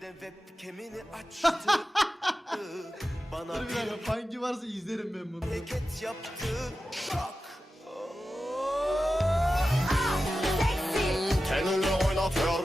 birden webcam'ini açtı. Bana Dur bir dakika funky varsa izlerim ben bunu. hareket yaptı. Şok. Kendini oynatıyor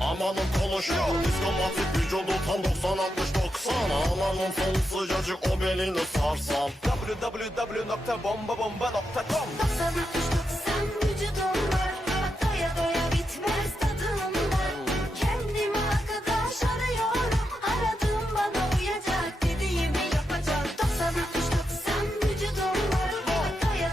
Amanın konuşuyor Diskomatik vücudu tam 90 60 90 Amanın son sıcacık o belini sarsam www.bombabomba.com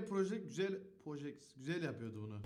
Heye Project güzel Project güzel yapıyordu bunu.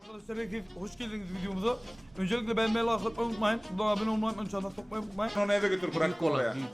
Arkadaşlar herkese hoş geldiniz videomuza. Öncelikle beğenmeyi, like atmayı unutmayın. Buradan abone olmayı unutmayın, çanta sokmayı unutmayın. Onu eve götür bırak oraya. büyük.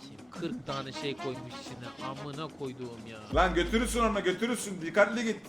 Şimdi 40 tane şey koymuş içine. Amına koyduğum ya. Lan götürürsün onu götürürsün. Dikkatli git.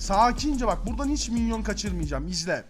Sakince bak buradan hiç minyon kaçırmayacağım izle.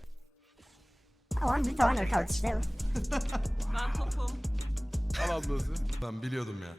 One tane kardeşler. Ben biliyordum ya.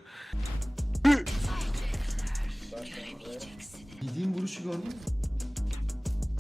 Yediğim vuruşu gördün mü?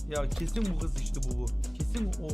Ya kesin bu kız işte bu bu. Kesin o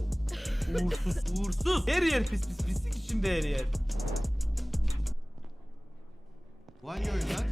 uğursuz uğursuz. Her yer pis pis pislik içinde her yer. Bu hangi oyun lan?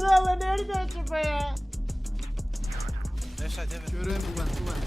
Valla nerede acaba ya? Körüm ulan ulan.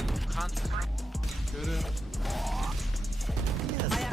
Körüm.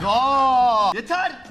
Ya yeter.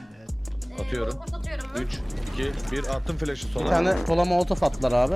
Atıyorum. 3, 2, 1 attım flash'ı Bir sola. tane sola molotof attılar abi.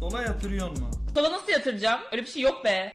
Sola yatırıyor mu? Sola nasıl yatıracağım? Öyle bir şey yok be.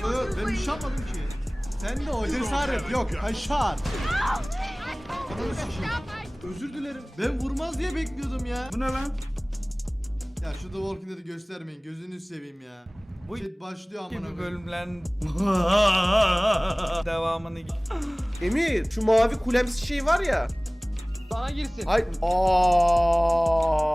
Yo, ben bir şey yapmadım ki. Sen de o cesaret yok. Kaşar. Özür dilerim. Ben vurmaz diye bekliyordum ya. Bu ne lan? Ya şu The Walking Dead'i göstermeyin. Gözünü seveyim ya. Bu Chat başlıyor amına gibi koyayım. bölümlerin devamını Emir şu mavi kulemsi şey var ya. Bana girsin. Ay aa.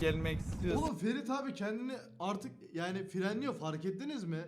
gelmek istiyorsun. Oğlum Ferit abi kendini artık yani frenliyor fark ettiniz mi?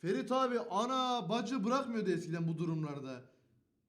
Ferit abi ana bacı bırakmıyordu eskiden bu durumlarda.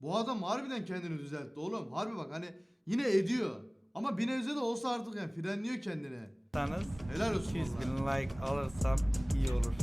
Bu adam harbiden kendini düzeltti oğlum. Harbi bak hani yine ediyor. Ama bir nebze de olsa artık yani frenliyor kendini. Sanız Helal olsun 200 vallahi. bin like alırsam iyi olur.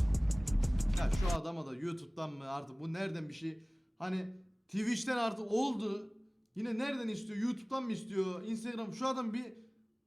Ya şu adama da YouTube'dan mı artık bu nereden bir şey hani Twitch'ten artık oldu. Yine nereden istiyor? YouTube'dan mı istiyor? Instagram şu adam bir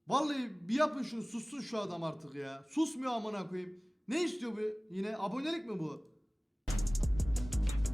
vallahi bir yapın şunu sussun şu adam artık ya. Susmuyor amına koyayım. Ne istiyor bu? Yine abonelik mi bu?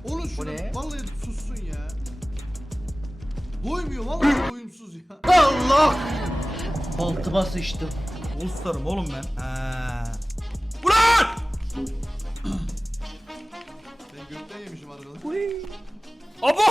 Olun şunu vallahi sussun ya. Doymuyor vallahi doyumsuz ya. Altıma sıçtım. Uluslarım oğlum ben. Ha. Ben gökten yemişim arkadaş. Abo!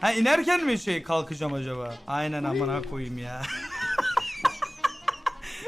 ha inerken mi şey kalkacağım acaba? Aynen amına koyayım ya.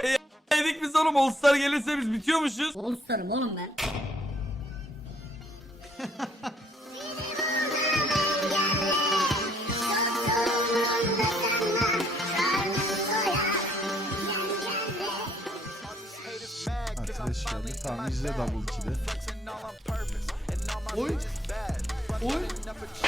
e, Yedik biz oğlum All Star gelirse biz bitiyormuşuz. Uluslarım oğlum ben. Tamam izle double 2'de. Oy. Oy.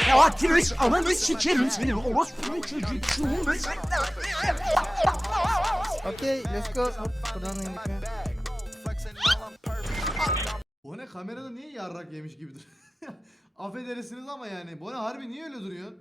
Ya Twitch ananı sikerim seni. Orospunun çocuğu. Okey let's go. Buradan indik mi? Bu ne kamerada niye yarrak yemiş gibi duruyor? Affedersiniz ama yani. Bu ne harbi niye öyle duruyor?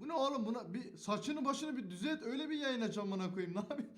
Bu ne oğlum buna bir saçını başını bir düzelt öyle bir yayın aç amına koyayım ne yapayım?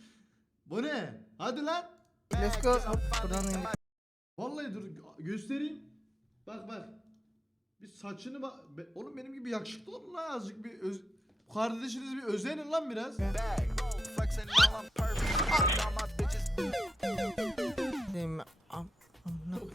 Bu ne? Hadi lan. Let's go. Buradan indik. Vallahi dur gö- göstereyim. Bak bak. Bir saçını bak. Be- oğlum benim gibi yakışıklı olun lan azıcık bir öz kardeşiniz bir özenin lan biraz.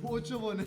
Poğaça bu ne?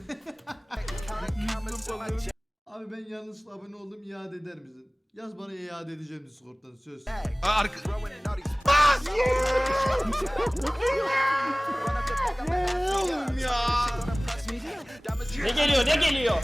Abi ben yanlışlıkla abone oldum iade eder misin? Yaz bana iade edeceğim Discord'dan söz. Ne geliyor ne geliyor?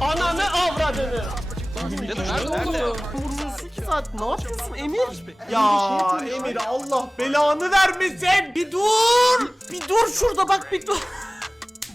Ananı avradını. Vuruyorsun 2 saat. Ne yapıyorsun Emir? Ya Emir Allah belanı vermesin. Bir dur. Bir dur şurada bak bir dur.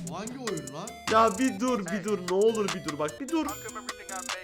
Bu hangi oyun lan? Ya bir dur bir dur ne olur bir dur bak bir dur.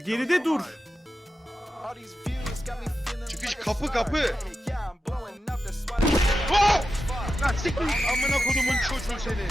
Geride dur. Kapı kapı. Amına kodumun çocuğu seni.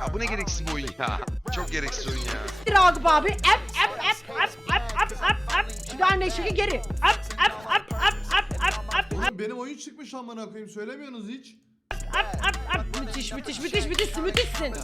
Ya bu ne gereksiz bir oyun ya. Çok gereksiz oyun ya. Ragıp abi. Ep ep ep ep ep ep ep ep. Şimdi anne şıkı geri. Ep ep ep ep ep ep ep Oğlum benim oyun çıkmış amına koyayım söylemiyorsunuz hiç. ep ep ep. Müthiş müthiş müthiş müthişsin müthişsin.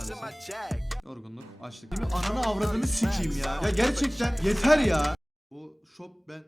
Yorgunluk, açlık. Değil mi? Ananı avradını sikeyim ya. Ya gerçekten yeter ya. Bu shop ben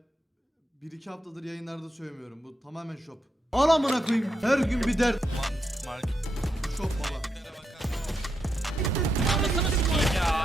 bir iki haftadır yayınlarda söylemiyorum. Bu tamamen shop. Al amına koyayım. Her gün bir dert. Shop baba.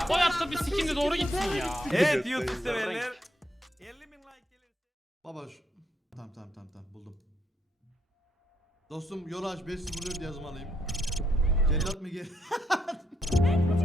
O hayatta bir sikimde doğru gitsin ya. Evet YouTube severler. 50 bin like gelir. Baba şu... Tamam tamam tamam tamam buldum. Dostum yolu aç 504 yazmalıyım. Cellat mı gel?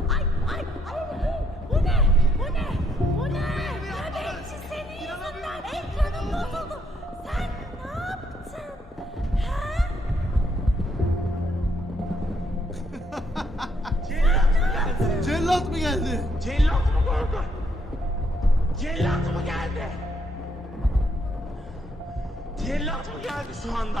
Cellat mı geldi şu anda?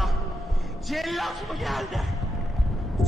Cellat mı geldi?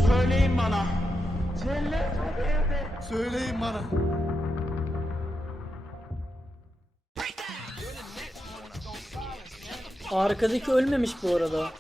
Söyleyin bana. Cellat mı geldi? Söyleyin bana. Arkadaki ölmemiş bu arada.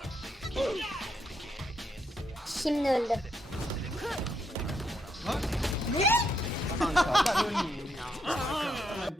Şimdi öldü. Ya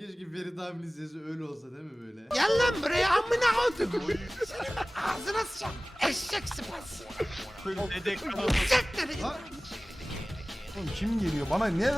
keşke Ferit abinin sesi öyle olsa değil mi böyle? Gel lan buraya amına koydum. Ağzına sıçacağım. Eşek sıpası. Lan Oğlum kim geliyor bana ne.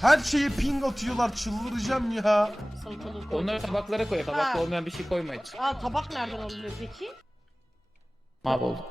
Her şeye ping atıyorlar çıldıracağım ya. Salatalık. Onları tabaklara koy. Tabakta Ha. olmayan bir şey koyma hiç. Aa tabak nereden alınıyor peki? Mahvoldu.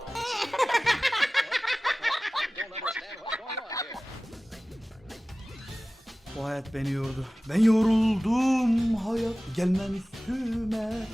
Bu hayat beni yordu. Ben yoruldum hayat gelmem üstüme.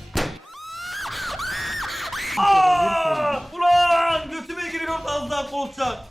Aa, ulan götüme giriyor az daha kolçak.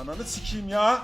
Ananı sikeyim ya.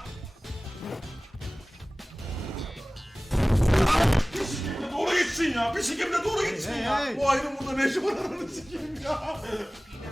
Bir şekilde doğru gitsin ya. Bir şekilde doğru gitsin Hey, ya. hey. Bu ayrım burada ne işi var ananı sikeyim ya.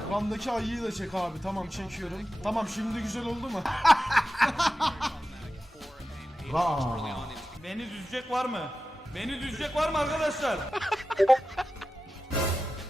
Kandaki ayıyı da çek abi. Tamam çekiyorum. Tamam şimdi güzel oldu mu? Vaa. Beni düzecek var mı? Beni düzecek var mı arkadaşlar?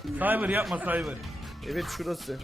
Cyber yapma Cyber. Evet şurası.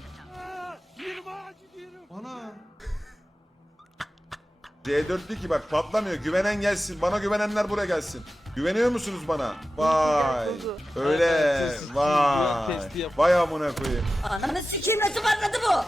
ana. D4 ki bak patlamıyor. Güvenen gelsin. Bana güvenenler buraya gelsin. Güveniyor musunuz bana? Vay. Öyle. Vay. Vay amına koyayım. Ananı sikeyim nasıl patladı bu?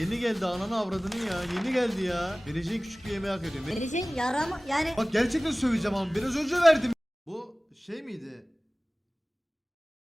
Yeni geldi ananı avradını ya. Yeni geldi ya. Vereceğin küçük bir yemeği hak ediyorum. Vereceğin yaramı yani Bak gerçekten söveceğim ama biraz önce verdim. Bu şey miydi?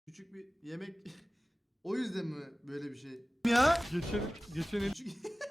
Küçük bir yemek. o yüzden mi böyle bir şey? Ya. Geçen geçen el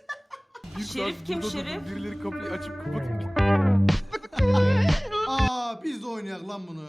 Şerif kim Şerif? birileri kapıyı açıp kapatıp Aa biz de oynayak lan bunu.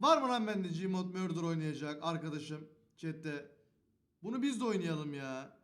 Var mı lan bende Gmod Murder oynayacak arkadaşım chatte. Bunu biz de oynayalım ya.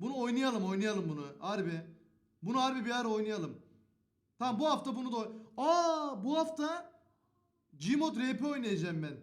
Bunu oynayalım oynayalım bunu harbi. Bunu harbi bir ara oynayalım. Tamam bu hafta bunu da oy- Aa bu hafta Gmod RP oynayacağım ben.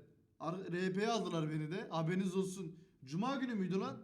RP'ye aldılar beni de. Haberiniz olsun. Cuma günü müydü lan?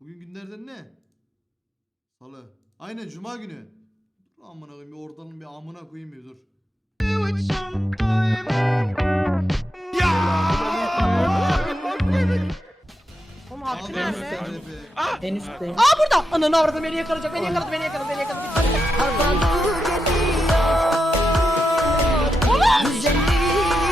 Bugün günlerden ne? Salı. Aynen cuma günü. Dur amına koyayım bir oradan bir amına koyayım bir dur. Oğlum hakkı nerede? En. Aa burada. Ananı avradı beni yakalayacak. Beni yakaladı beni yakaladı beni yakaladı.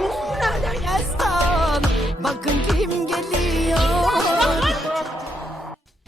Bu nereden gelsin? Bakın kim geliyor.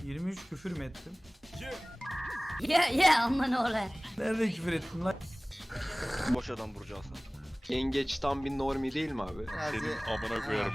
23 küfür mü ettim? Ye ye aman oğlan. Nerede küfür ettim lan? boş adam Burcu Hasan. Yengeç tam bir normi değil mi abi? Senin amına koyarım.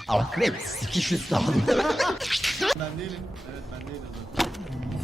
Ben değilim. Evet ben değilim.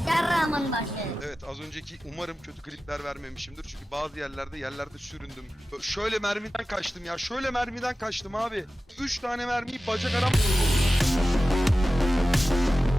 Yarramın başı. Evet az önceki umarım kötü klipler vermemişimdir. Çünkü bazı yerlerde yerlerde süründüm. Şöyle mermiden kaçtım ya. Şöyle mermiden kaçtım abi. 3 tane mermiyi bacak aram.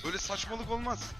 Böyle saçmalık olmaz.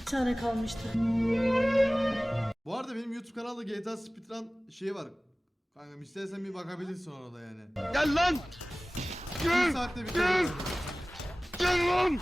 Bir tane kalmıştı. Bu arada benim YouTube kanalda GTA Speedrun şeyi var. Kanka istersen bir bakabilirsin orada yani. Gel lan! 1 saatte bitiriyorum. Gel lan!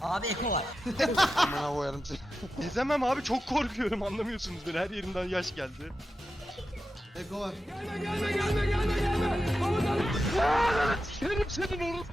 Abi Eko var. Amına koyarım seni. İzlemem abi çok korkuyorum anlamıyorsunuz beni her yerimden yaş geldi. Eko var. Sikerim senin oğlum.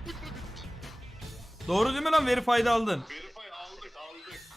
Doğru değil mi lan verify'da aldın?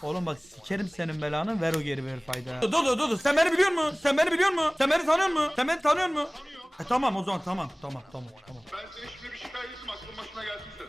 Oğlum bak sikerim senin belanı ver o geri verify'da. Dur dur dur dur sen beni biliyor musun? Sen beni biliyor musun? Sen beni tanıyor musun? Sen beni tanıyor musun? E, tamam o zaman tamam tamam tamam tamam. Ben senin şimdi bir şikayetim aklın başına gelsin senin.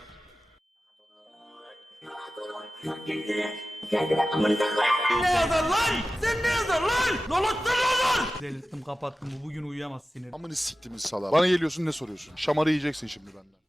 Ne yazar lan? Sen ne yazar lan? Lolattın lan! Delirttim kapattım bu bugün uyuyamaz sinir. Amını siktimiz sala. Bana geliyorsun ne soruyorsun? Şamarı yiyeceksin şimdi benden.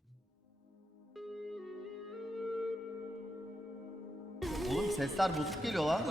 Oğlum sesler bozuk geliyor lan.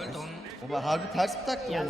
Baba harbi ters mi taktın koyayım?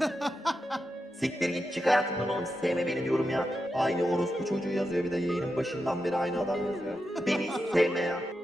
Siktir git çık hayatımdan oğlum sevme beni diyorum ya. Aynı orospu çocuğu yazıyor bir de yayının başından beri aynı adam yazıyor. Beni hiç sevme ya.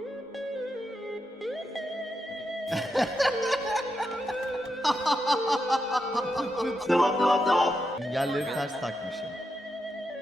Yerleri ters takmışım.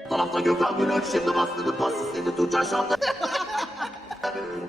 Tarafta Gökhan Gönül şimdi bastırdı pası seni tutacak şu anda.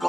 Gol.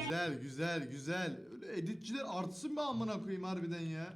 Güzel güzel güzel. Öyle editçiler artsın be amına koyayım harbiden ya.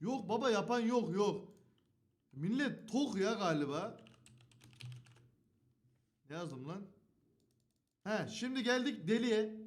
Yok baba yapan yok yok. Millet tok ya galiba. Ne yazdım lan? He şimdi geldik deliye.